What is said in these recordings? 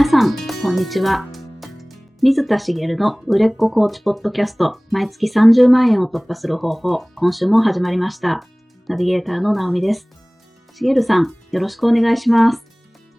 皆さん、こんにちは。水田茂の売れっ子コーチポッドキャスト、毎月30万円を突破する方法、今週も始まりました。ナビゲーターの直美です。茂さん、よろしくお願いします。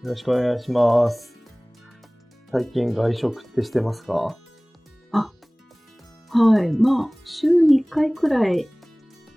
よろしくお願いします。最近外食ってしてますか？はい。まあ、週に1回くらい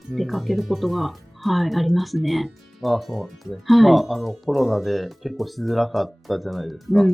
出かけることが、はい、ありますね。ああ、そうなんですね。はいまあ、あの、コロナで結構しづらかったじゃないですか。うん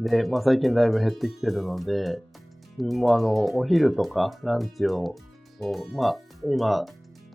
うん。で、まあ最近だいぶ減ってきてるので、もうあの、お昼とかランチを、まあ、今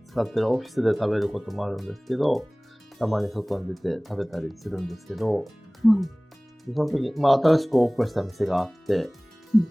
使ってるオフィスで食べることもあるんですけど、たまに外に出て食べたりするんですけど、うんその時、まあ新しくオープンした店があってうん、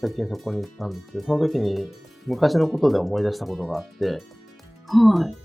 最近そこに行ったんですけど、その時に昔のことで思い出したことがあって、はい。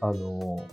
あの、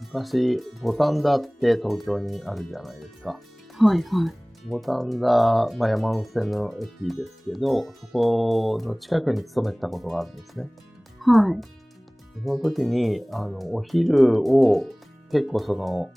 昔、五反田って東京にあるじゃないですか。はい、はい。五反田、まあ、山手線の駅ですけど、そこの近くに勤めてたことがあるんですね。はい。その時に、あの、お昼を結構その、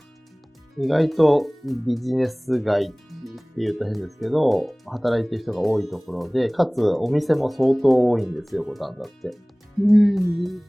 意外とビジネス街って言うと変ですけど、働いてる人が多いところで、かつお店も相当多いんですよ、五反田って。うん。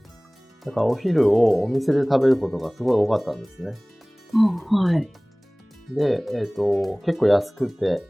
だからお昼をお店で食べることがすごい多かったんですね。あ、はい。で、えっ、と、結構安くて、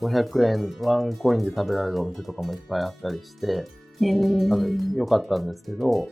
500円、ワンコインで食べられるお店とかもいっぱいあったりして、えー、良かったんですけど、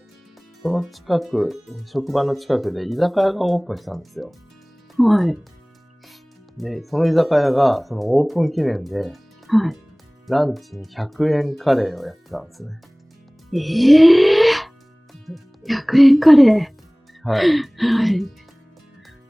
その近く、職場の近くで居酒屋がオープンしたんですよ。はい。で、その居酒屋が、そのオープン記念で、はい。ランチに100円カレーをやってたんですね。ええー、100円カレはい。ー。はい。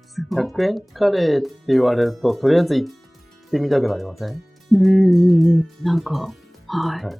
すごい。100円カレーって言われると、とりあえず行ってみたくなりません？うーん、なんか、はい。はい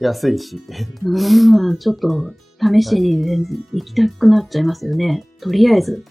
安いし。うん、ちょっと、試しに全然行きたくなっちゃいますよね。とりあえず。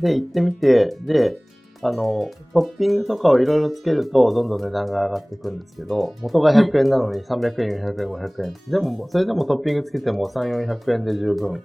で、行ってみて、で、あの、トッピングとかをいろいろつけると、どんどん値段が上がっていくんですけど、元が100円なのに300円、400円、500円。でも、それでもトッピングつけても3、400円で十分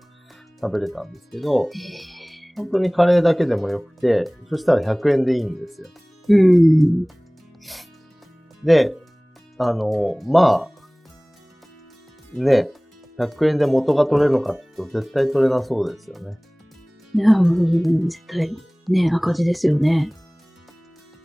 食べれたんですけど、本当にカレーだけでもよくて、そしたら100円でいいんですよ。うん。で、あの、まあ、ね、100円で元が取れるのかって言うと絶対取れなそうですよね。いや、うん、絶対、ね、赤字ですよね。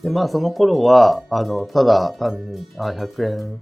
で、まあその頃は、あの、ただ単に、あ、100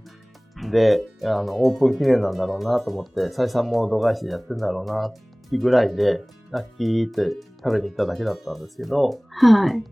円で、あの、オープン記念なんだろうなと思って、採算も度外視でやってんだろうな、ぐらいで、ラッキーって食べに行っただけだったんですけど、はい。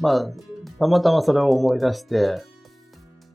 まあ、たまたまそれを思い出して、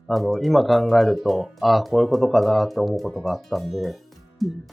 あの、今考えると、ああ、こういうことかなって思うことがあったんで、うん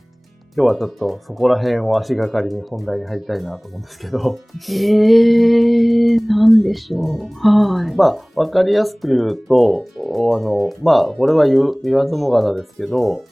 今日はちょっとそこら辺を足がかりに本題に入りたいなと思うんですけど、ええー、なんでしょう。はい。まあ、わかりやすく言うと、あの、まあ、これは言わずもがなですけど、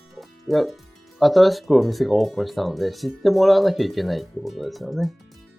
いや、新しくお店がオープンしたので、知ってもらわなきゃいけないってことですよね。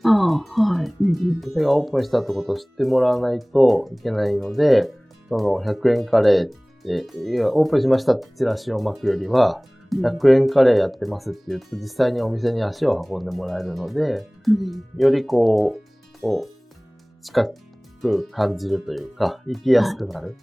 ああ、はい。うんうん。店がオープンしたってことを知ってもらわないといけないので、その100円カレーって、いや、オープンしましたってチラシを巻くよりは、100円カレーやってますって言うと、実際にお店に足を運んでもらえるので、うんよりこう、こう近く感じるというか、行きやすくなる。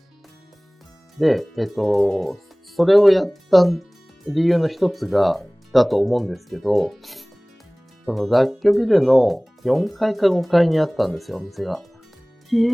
で、えっと、それをやった理由の一つが、だと思うんですけど、その雑居ビルの4階か5階にあったんですよ、お店が。へえ。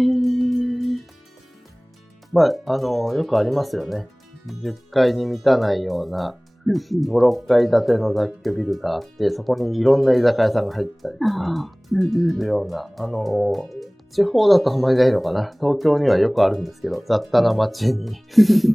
まあ、あの、よくありますよね。10階に満たないような5、6階建ての雑居ビルがあって、そこにいろんな居酒屋さんが入ってたりとか。ああ、うんうんする。ような、あの、地方だとあんまりないのかな。東京にはよくあるんですけど、雑多な街に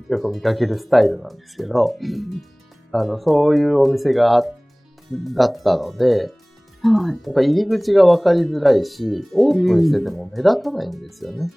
よく見かけるスタイルなんですけど、あの、そういうお店があ、だったので、はい。やっぱ入り口が分かりづらいし、オープンしてても目立たないんですよね。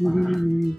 うん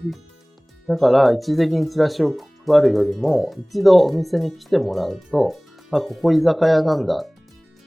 だから、一時的にチラシを配るよりも、一度お店に来てもらうと、あ、ここ居酒屋なんだ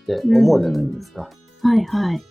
って思うじゃないですか。はいはい。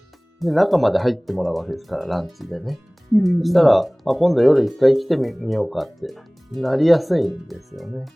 で、中まで入ってもらうわけですから、ランチでね。うんそした、ら、あ、今度夜一回来てみようかって、なりやすいんですよね。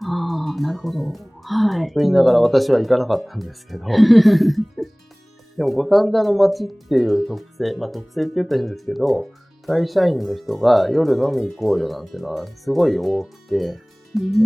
ああ、なるほど。はい。と言いながら私は行かなかったんですけど、でも五反田の街っていう特性、まあ特性って言ったら変ですけど、会社員の人が夜飲み行こうよなんてのはすごい多くて、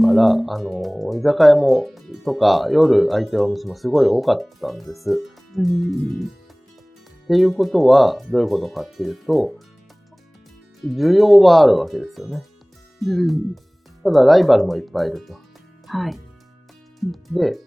だから、あの、居酒屋も、とか、夜空いてるお店もすごい多かったんです。うん。っていうことは、どういうことかっていうと、需要はあるわけですよね。うん。ただ、ライバルもいっぱいいると。はい。で、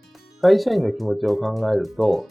会社員の気持ちを考えると、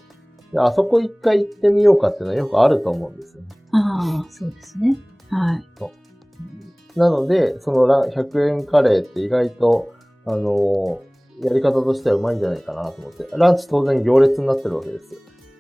あそこ一回行ってみようかっていうのはよくあると思うんですよね。ああ、そうですね。はい。なので、そのラ100円カレーって意外と、あのーやり方としてはうまいんじゃないかなと思って。ランチ当然行列になってるわけです。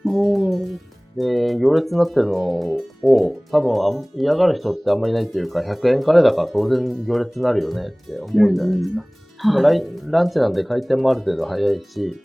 おー。で、行列になってるのを多分嫌がる人ってあんまりいないというか、100円カレーだから当然行列になるよねって思うじゃないですか。まあラはい。イランチなんで回転もある程度早いし、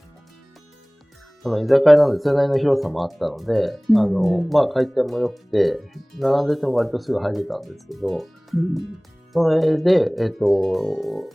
その居酒屋なんでそれなりの広さもあったので、うんあの、まあ回転も良くて、並んでても割とすぐ入れたんですけど、うん。それで、えっ、と、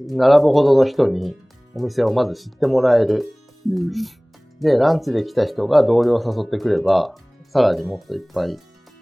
並ぶほどの人にお店をまず知ってもらえる。うん。で、ランチで来た人が同僚を誘ってくれば、さらにもっといっぱい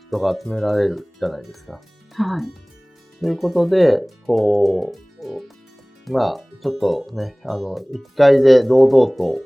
人が集められるじゃないですか。はい。ということで、こう、まあ、ちょっとね、あの、一階で堂々と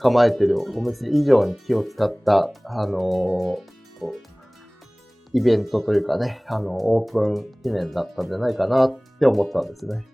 構えてるお店以上に気を使った、あのこうイベントというかね、あの、オープン記念だったんじゃないかなって思ったんですね。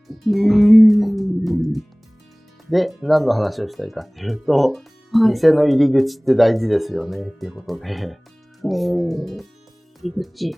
で、何の話をしたいかっていうと、はい。店の入り口って大事ですよねっていうことで。入り口。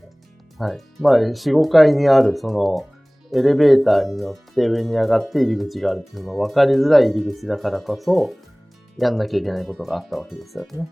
はい。まあ、4、5階にある、その、エレベーターに乗って上に上がって入り口があるっていうのは分かりづらい入り口だからこそ、やんなきゃいけないことがあったわけですよね。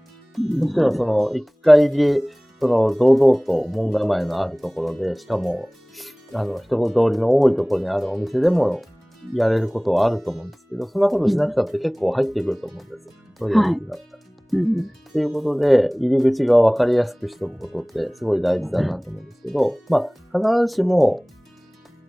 もちろんその、1階で、その、堂々と門構えのあるところで、しかも、あの、人通りの多いところにあるお店でも、やれることはあると思うんですけど、そんなことしなくたって結構入ってくると思うんですよ。そういうお店だったら。うん。っていうことで、入り口が分かりやすくしておくことってすごい大事だなと思うんですけど、まあ、必ずしも、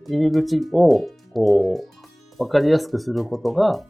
入り口を、こう、分かりやすくすることが、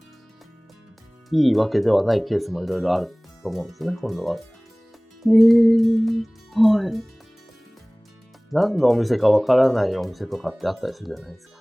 いいわけではないケースもいろいろあると思うんですね、今度は。へー。はい。何のお店か分からないお店とかってあったりするじゃないですか。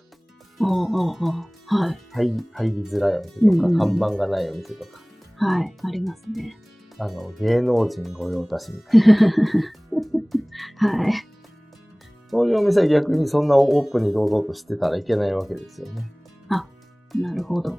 ああ、ああ、はい。入り入りづらいお店とか、うんうん看板がないお店とか、はい。ありますね。あの、芸能人御用達みたいな。はい。そういうお店は逆にそんなオープンに堂々としてたらいけないわけですよね。なるほど。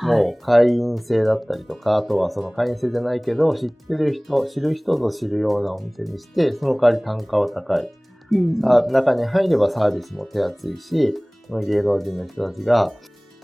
はい。もう会員制だったりとか、あとはその会員制じゃないけど、知ってる人、知る人ぞ知るようなお店にして、その代わり単価は高い。うん。あ中に入ればサービスも手厚いし、その芸能人の人たちが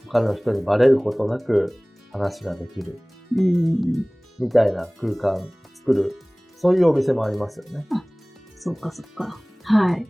他の人にバレることなく話ができるうん。みたいな空間作る、そういうお店もありますよね。そうか、そうか。はい。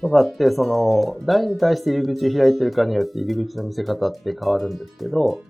とかって、その、誰に対して入り口を開いてるかによって入り口の見せ方って変わるんですけど、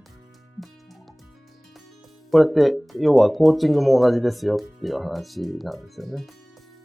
これって、要はコーチングも同じですよっていう話なんですよね。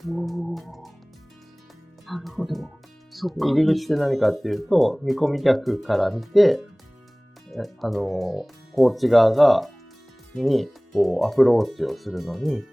おーなるほど。そうか。入り口って何かっていうと、見込み客から見て、えあの、コーチ側が、に、こう、アプローチをするのに、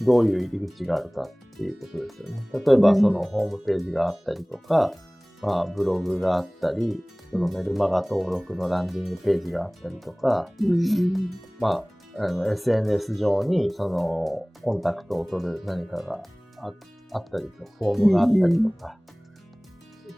どういう入り口があるかっていうことですよね。例えば、うんその、ホームページがあったりとか、まあ、ブログがあったり、そのメルマガ登録のランディングページがあったりとか、うんうん。まあ、あの、SNS 上に、その、コンタクトを取る何かがああったりと、フォームがあったりとか、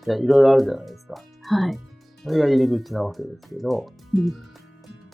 でいろいろあるじゃないですか。はい。それが入り口なわけですけど、うん。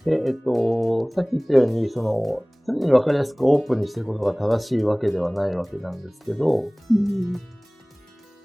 で、えっと、さっき言ったように、その、常にわかりやすくオープンにしていくことが正しいわけではないわけなんですけど、うん。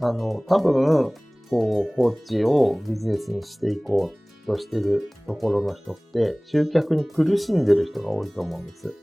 あの、多分、こう、コーチをビジネスにしていこうとしてるところの人って、集客に苦しんでる人が多いと思うんです。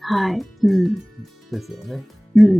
はい。うん。ですよね。うんう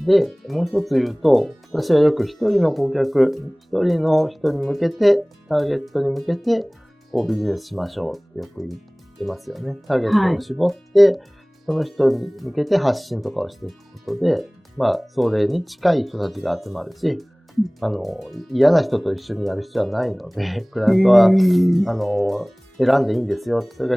ん。で、もう一つ言うと、私はよく一人の顧客、一人の人に向けて、ターゲットに向けて、こうビジネスしましょうってよく言ってますよね。ターゲットを絞って、その人に向けて発信とかをしていくことで、まあ、それに近い人たちが集まるしうん、あの、嫌な人と一緒にやる必要はないので、クライアントはう、んあの、選んでいいんですよ。それが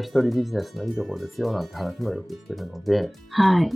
一人ビジネスのいいところですよ、なんて話もよくしてるので、はい。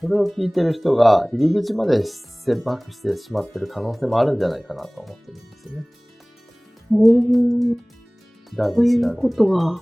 それを聞いてる人が入り口まで狭くしてしまってる可能性もあるんじゃないかなと思ってるんですよね。おー。知らずという。ことは、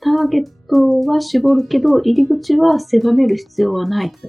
ターゲットは絞るけど、入り口は狭める必要はないと。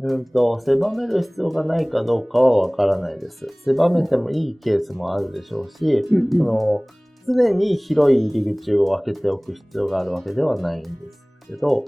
うんと、狭める必要がないかどうかはわからないです。狭めてもいいケースもあるでしょうし、うんその常に広い入り口を分けておく必要があるわけではないんですけど、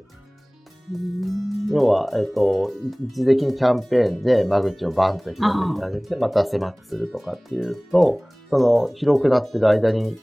うん。要は、えっ、と、い一時的にキャンペーンで間口をバンと広げてあげて、また狭くするとかっていうと、その広くなってる間に、い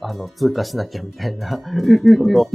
あの、通過しなきゃみたいなことを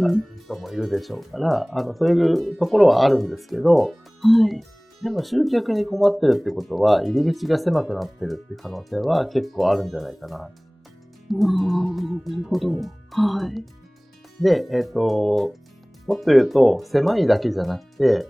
人もいるでしょうから、あの、そういうところはあるんですけど、はい。でも集客に困ってるってことは、入り口が狭くなってるっていう可能性は結構あるんじゃないかな。ああ、なるほど。はい。で、えっ、と、もっと言うと、狭いだけじゃなくて、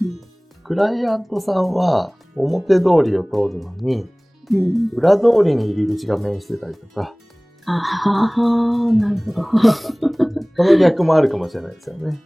うんクライアントさんは表通りを通るのに、うん。裏通りに入り口が面してたりとか、あはは、なるほど。その逆もあるかもしれないですよね。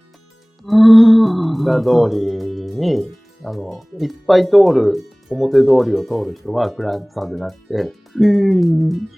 ああ。裏通りに、あの、いっぱい通る、表通りを通る人はクライアントさんでなくて、うん。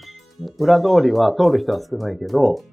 裏通りは通る人は少ないけど、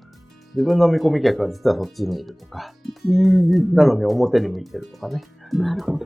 自分の見込み客は実はそっちにいるとか、うん。なのに表に向いてるとかね。なるほど。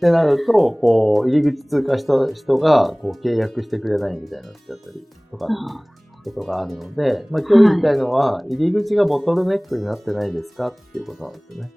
ってなると、こう、入り口通過した人が、こう、契約してくれないみたいになっちゃったりとか、あことがあるので、まあ、今日言いたいのは、入り口がボトルネックになってないですかっていうことなんですよね。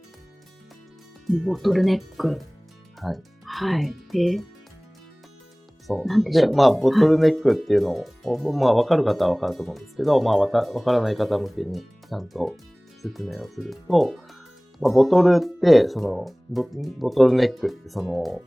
ーボトルネック。はい。はい。で、そう。でしょうまあ、ボトルネックっていうのを、まあ、わかる方はわかると思うんですけど、まあ、わた、わからない方向けにちゃんと説明をすると、まあ、ボトルって、そのボ、ボトルネックって、その、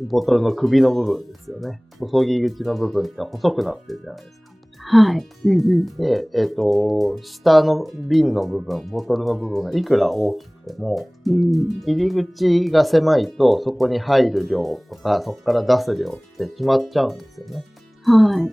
ボトルの首の部分ですよね。注ぎ口の部分って細くなってるじゃないですか。はい。うんうん。で、えっ、と、下の瓶の部分、ボトルの部分がいくら大きくても、うん。入り口が狭いと、そこに入る量とか、そこから出す量って決まっちゃうんですよね。はい。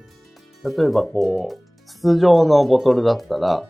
例えばこう、筒状のボトルだったら、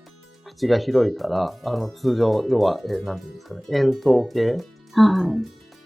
口が広いから、あの通常、要は、えーなんていうんですかね、円筒形は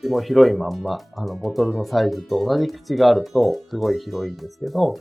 い。も広いまんま、あの、ボトルのサイズと同じ口があると、すごい広いんですけど、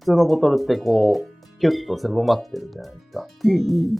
普通のボトルってこう、キュッと狭まってるじゃないですか。うんうん。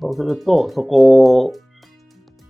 そうすると、そこ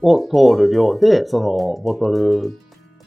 を通る量で、そのボトル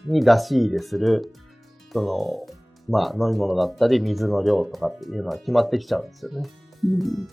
に出し入れする、その、まあ、飲み物だったり、水の量とかっていうのは決まってきちゃうんですよね。うん。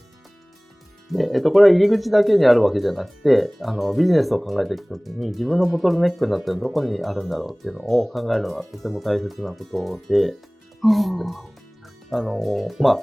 で、えっと、これは入り口だけにあるわけじゃなくて、あの、ビジネスを考えていくときに、自分のボトルネックになってるのどこにあるんだろうっていうのを考えるのがとても大切なことで、ああの、まあ、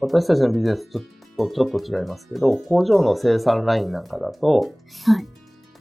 私たちのビジネスちょっと、ちょっと違いますけど、工場の生産ラインなんかだと、あ。はい。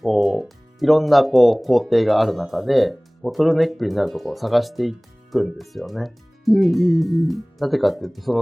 こう、いろんなこう、工程がある中で、ボトルネックになるところを探していくんですよね。うんうんうん。なぜかっていうと、そ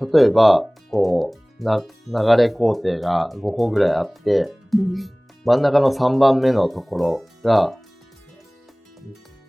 の、例えば、こう、な、流れ工程が5個ぐらいあって、うん真ん中の3番目のところが、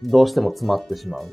どうしても詰まってしまう。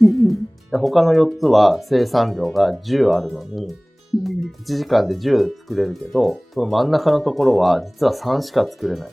うんで他の4つは生産量が10あるのに、うん1時間で10作れるけど、その真ん中のところは実は3しか作れない。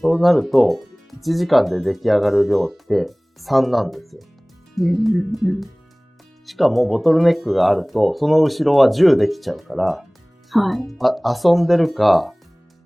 そうなると、1時間で出来上がる量って3なんですよ。しかもボトルネックがあると、その後ろは10できちゃうから、はい。あ遊んでるか、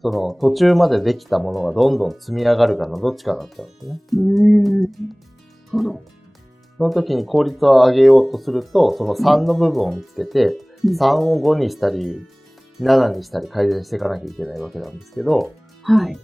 その途中までできたものがどんどん積み上がるかのどっちかになっちゃうんですね。うん。なるほど。その時に効率を上げようとすると、その3の部分を見つけて、うん3を5にしたり、7にしたり改善していかなきゃいけないわけなんですけど、はい。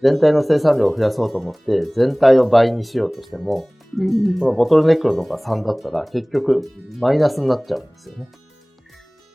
全体の生産量を増やそうと思って、全体を倍にしようとしても、うんうんこのボトルネックのとこが3だったら、結局、マイナスになっちゃうんですよね。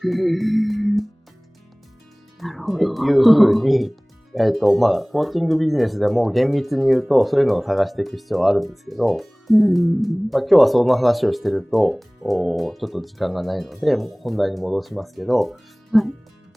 うんなるほっていど。う風に、えっ、と、まあ、コーチングビジネスでも厳密に言うと、そういうのを探していく必要はあるんですけど、うん。まあ、今日はその話をしてると、おちょっと時間がないので、本題に戻しますけど、はい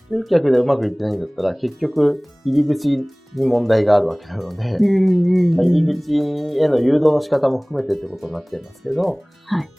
集客でうまくいってないんだったら、結局、入り口に問題があるわけなので、入り口への誘導の仕方も含めてってことになっちゃいますけど、はい。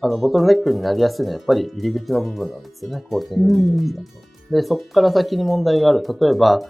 あの、ボトルネックになりやすいのはやっぱり入り口の部分なんですよね、コーチングビジネスだと。で、そこから先に問題がある。例えば、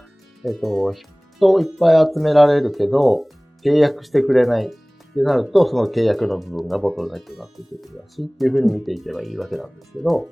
えっ、と、人をいっぱい集められるけど、契約してくれないってなると、その契約の部分がボトルネックになってくるらしいっていうふうに見ていけばいいわけなんですけど、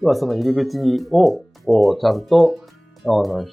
要はその入り口を、こう、ちゃんと、あの、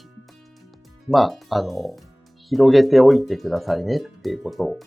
まあ、あの、広げておいてくださいねっていうことを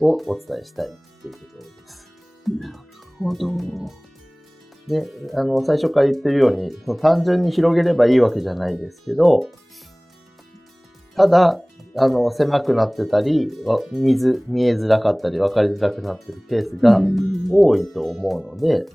をお伝えしたいっていうところです。なるほど。で、あの、最初から言ってるように、その単純に広げればいいわけじゃないですけど、ただ、あの、狭くなってたり、水、見えづらかったり、分かりづらくなってるケースが多いと思うので、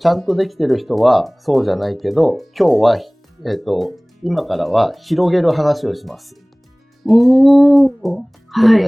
ちゃんとできてる人はそうじゃないけど、今日は、えっ、ー、と、今からは広げる話をします。おー。はい。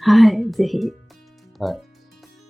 はい、ぜひ。はい。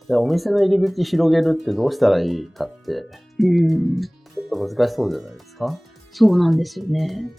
でお店の入り口広げるってどうしたらいいかって、うん。ちょっと難しそうじゃないですか？そうなんですよね。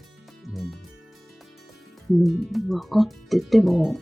うん。うん、分かってても、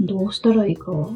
どうしたらいいかは、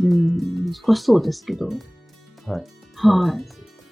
うん、難しそうですけど。はい。は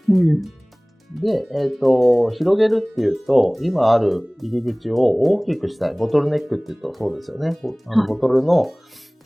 い。うん。で、えっ、ー、と、広げるっていうと、今ある入り口を大きくしたい。ボトルネックって言うとそうですよね。あのボトルの、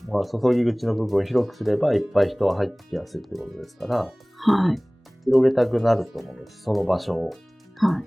まあ、注ぎ口の部分を広くすればいっぱい人は入ってきやすいってことですから、はい。広げたくなると思うんです。その場所を。はい。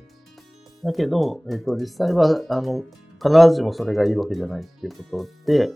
だけど、えっ、ー、と、実際は、あの、必ずしもそれがいいわけじゃないっていうことで、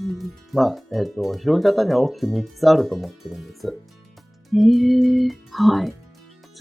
うん、まあ、えっ、ー、と、広げ方には大きく3つあると思ってるんです。へえー、はい。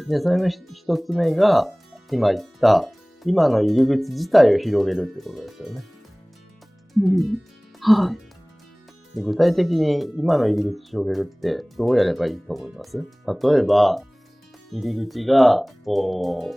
で、それの一つ目が、今言った、今の入り口自体を広げるってことですよね。うん。はい。具体的に今の入り口広げるってどうやればいいと思います？例えば、入り口が、こ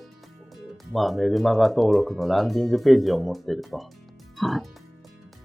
う、まあメルマガ登録のランディングページを持ってると。は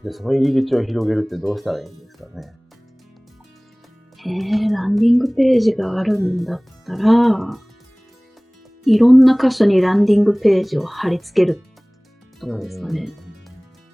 い。で、その入り口を広げるってどうしたらいいんですかね？えー、ランディングページがあるんだったら、いろんな箇所にランディングページを貼り付けるとかですかね。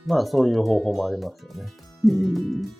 まあそういう方法もありますよね。うん。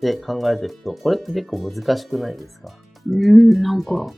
で考えていくと、これって結構難しくないですか？うん、なんか、は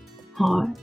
い。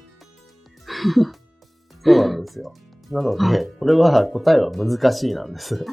そうなんですよ。なので、はい、これは答えは難しいなんです。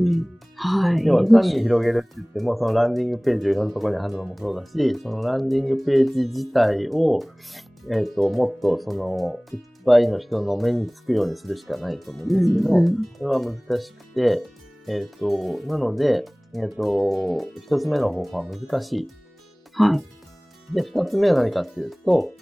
うん、はい。要は単に広げるって言っても、そのランディングページをいろんなところに貼るのもそうだし、そのランディングページ自体を、えっ、ー、と、もっとその、いっぱいの人の目につくようにするしかないと思うんですけど、うんうん、それは難しくて、えっ、ー、と、なので、えっ、ー、と、一つ目の方法は難しい。はい。で、二つ目は何かっていうと、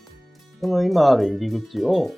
その今ある入り口を、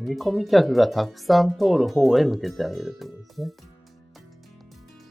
見込み客がたくさん通る方へ向けてあげるということですね。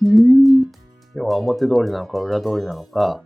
うん。要は表通りなのか裏通りなのか、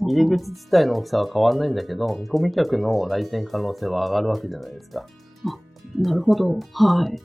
入り口自体の大きさは変わんないんだけど、見込み客の来店可能性は上がるわけじゃないですか。あ、なるほど。はい。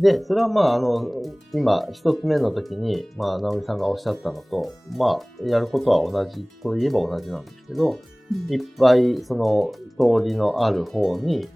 で、それはまあ、あの、今、一つ目の時に、まあ、直美さんがおっしゃったのと、まあ、やることは同じといえば同じなんですけど、うん、いっぱい、その、通りのある方に、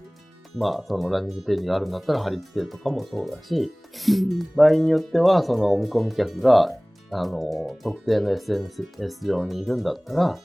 まあ、そのランニングページがあるんだったら貼り付けるとかもそうだし、うん、場合によっては、その、お見込み客が、あの、特定の SNS 上にいるんだったら、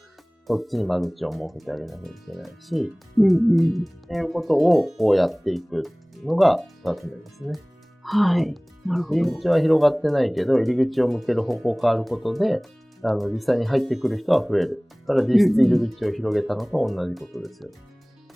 そっちに間口を設けてあげなきゃいけないし、うんうん、っていうことをこうやっていくのが二つ目ですね。はい。なるほど。入り口は広がってないけど、入り口を向ける方向変わることで、あの、実際に入ってくる人は増える。だから実質入り口を広げたのと同じことですよ。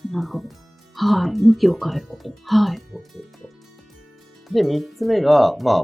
うん、なるほど。はい。向きを変えること。はい。そうそうそう。で、三つ目が、まあ、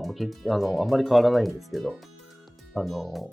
あの、あんまり変わらないんですけど、あの、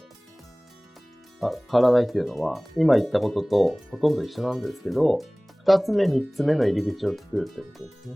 あ変わらないっていうのは、今言ったこととほとんど一緒なんですけど、二つ目、三つ目の入り口を作るってことですね。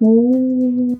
おー。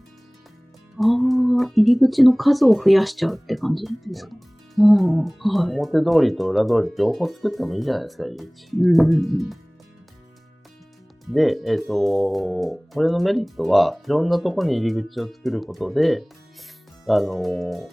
ああ、入り口の数を増やしちゃうって感じですか？うん、はい。表通りと裏通り両方作ってもいいじゃないですか、入り口。うんうんうんで、えっ、ー、と、これのメリットは、いろんなとこに入り口を作ることで、あの、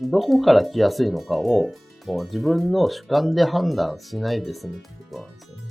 どこから来やすいのかを、もう自分の主観で判断しないで済むってことなんですよね。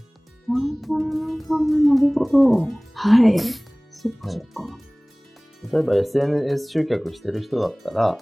なるほど。はい。そっかそっか。例えば SNS 集客してる人だったら、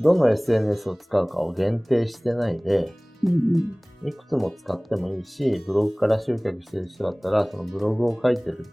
どの SNS を使うかを限定してないで、うんうん、いくつも使ってもいいし、ブログから集客してる人だったら、そのブログを書いてる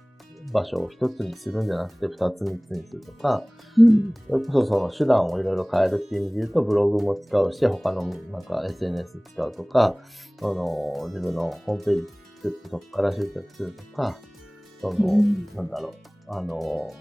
場所を一つにするんじゃなくて二つ三つにするとか、うん。それこそその手段をいろいろ変えるっていう意味で言うと、ブログも使うし、他のなんか SNS 使うとか、あの、自分のホームページ作ってそこから集客するとか、その、うんなんだろう、あの、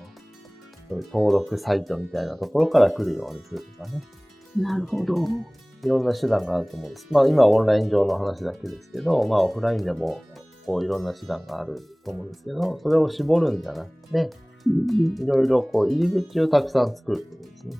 そういう登録サイトみたいなところから来るようにするとかね。なるほど。いろんな手段があると思うんです。まあ今はオンライン上の話だけですけど、まあオフラインでもこういろんな手段があると思うんですけど、それを絞るんじゃなくて、うんいろいろこう入り口をたくさん作るってことですね。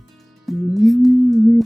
うん。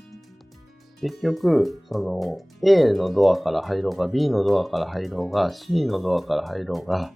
結局、その A のドアから入ろうが、B のドアから入ろうが、C のドアから入ろうが、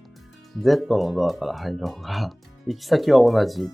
Z のドアから入ろうが、行き先は同じ。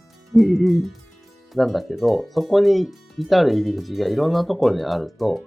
なんだけど、そこに至る入り口がいろんなところにあると、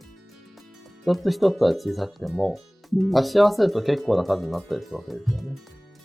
一つ一つは小さくても、うん足し合わせると結構な数になったりするわけですよね。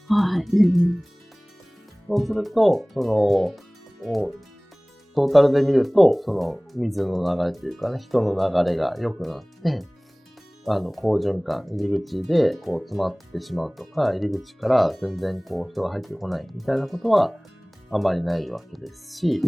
はい。うんそうすると、その、おトータルで見ると、その水の流れというかね、人の流れが良くなって、あの、好循環、入り口でこう詰まってしまうとか、入り口から全然こう人が入ってこないみたいなことはあまりないわけですし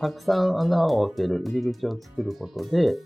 たくさん穴を開ける入り口を作ることで、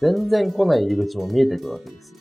全然来ない入り口も見えてくるわけです。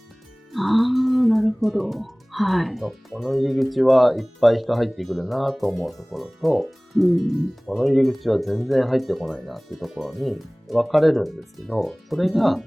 ああ、なるほど。はい。この入り口はいっぱい人入ってくるなと思うところと、うん。この入り口は全然入ってこないなっていうところに分かれるんですけど、それが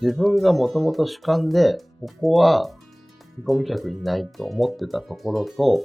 自分がもともと主観で、ここは見込み客いないと思ってたところと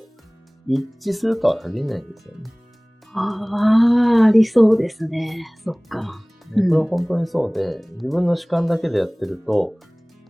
一致するとは限らないんですよね。ああ、ありそうですね。そっか。これは本当にそうで、自分の主観だけでやってると、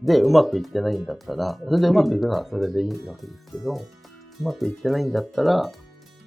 で、うまくいってないんだったら、それでうまくいくならそれでいいわけですけど、うまくいってないんだったら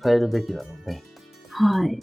変えるべきなので、はい。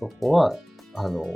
そこは、あの、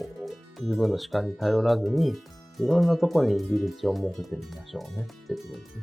自分の主観に頼らずに、いろんなところに入り口を設けてみましょうねってことですね。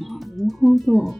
なるほど。は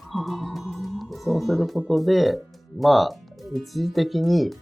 あ。そうすることで、まあ、一時的に、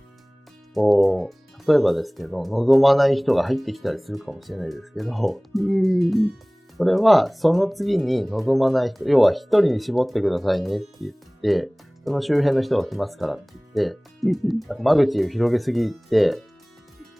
こう、例えばですけど、望まない人が入ってきたりするかもしれないですけど、うん。それは、その次に望まない人、要は一人に絞ってくださいねって言って、その周辺の人が来ますからって言って、うんなんか間口を広げすぎて、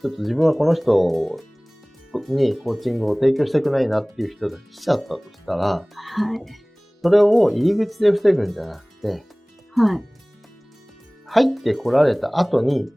ちょっと自分はこの人にコーチングを提供したくないなっていう人が来ちゃったとしたら、はい。それを入り口で防ぐんじゃなくて、はい。入って来られた後に、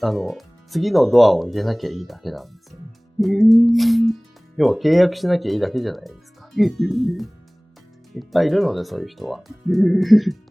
あの、次のドアを入れなきゃいいだけなんですよね。うん。要は契約しなきゃいいだけじゃないですか。いっぱいいるので、そういう人は。うん。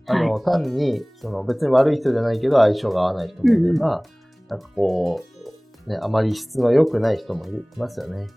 あの、単に、その別に悪い人じゃないけど相性が合わない人もいれば、なんかこう、ね、あまり質の良くない人もいますよね。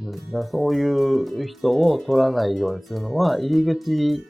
うん、だそういう人を取らないようにするのは、入り口、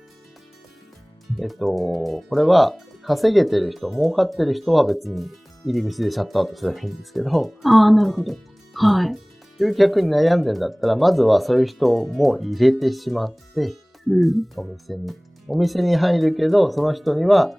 えっと、これは稼げてる人、儲かってる人は別に入り口でシャットアウトすればいいんですけど、ああ、なるほど。はい。集客に悩んでんだったら、まずはそういう人も入れてしまって、うん。お店に。お店に入るけど、その人には、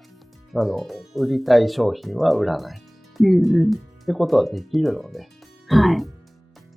あの、売りたい商品は売らない。うんうん。ってことはできるので、はい。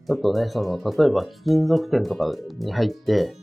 ちょっとね、その、例えば貴金属店とかに入って、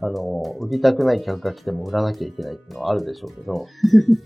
あの、売りたくない客が来ても売らなきゃいけないっていうのはあるでしょうけど、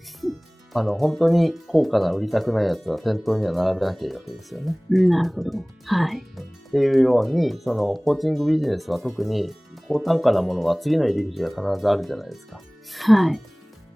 あの、本当に高価な売りたくないやつは店頭には並べなきゃいいわけですよね。うんなるほど。はい。っていうように、その、コーチングビジネスは特に高単価なものは次の入り口が必ずあるじゃないですか。はい。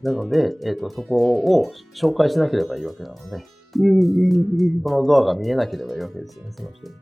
なので、えっ、と、そこを紹介しなければいいわけなので、うんうんうん。そのドアが見えなければいいわけですよね、その人に。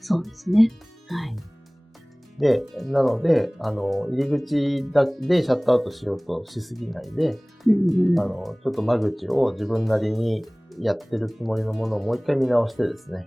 そうですね。はい。で、なので、あの、入り口だでシャットアウトしようとしすぎないで、うんうん。あの、ちょっと間口を自分なりにやってるつもりのものをもう一回見直してですね、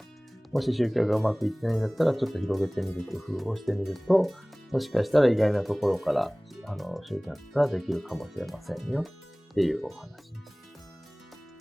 もし集客がうまくいってないんだったら、ちょっと広げてみる工夫をしてみると、もしかしたら意外なところから、あの、集客ができるかもしれませんよっていうお話です。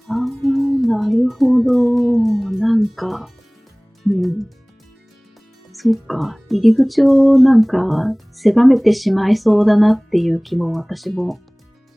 ああ、なるほど。なんか、うん。そうか。入り口をなんか狭めてしまいそうだなっていう気も私も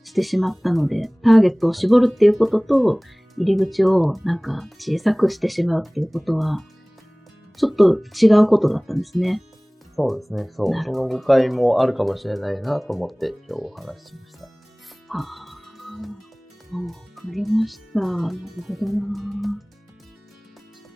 してしまったので、ターゲットを絞るっていうことと、入り口をなんか小さくしてしまうっていうことは、ちょっと違うことだったんですね。そうですね。そう。その誤解もあるかもしれないなと思って今日お話ししました。ああ、わかりました。なるほどな。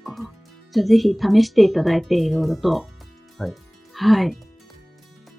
そっか。じゃあぜひ試していただいていろいろと。はい。はい。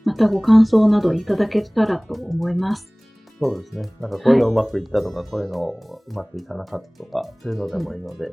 またご感想などいただけたらと思います。そうですね。なんかこういうのうまくいったとか、こういうのうまくいかなかったとか、そういうのでもいいので、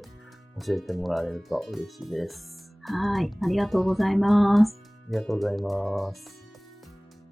教えてもらえると嬉しいです。はい。ありがとうございます。ありがとうございます。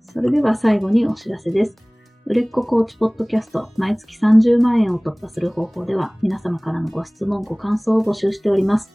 それでは最後にお知らせです。売れっ子コーチポッドキャスト毎月30万円を突破する方法では皆様からのご質問、ご感想を募集しております。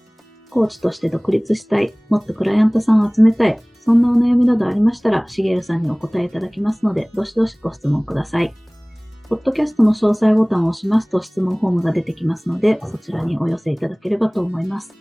コーチとして独立したい、もっとクライアントさんを集めたい、そんなお悩みなどありましたら、しげるさんにお答えいただきますので、どしどしご質問ください。ポッドキャストの詳細ボタンを押しますと質問フォームが出てきますので、そちらにお寄せいただければと思います。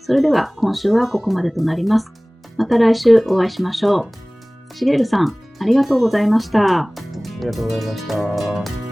それでは今週はここまでとなります。また来週お会いしましょう。しげるさん、ありがとうございました。ありがとうございました。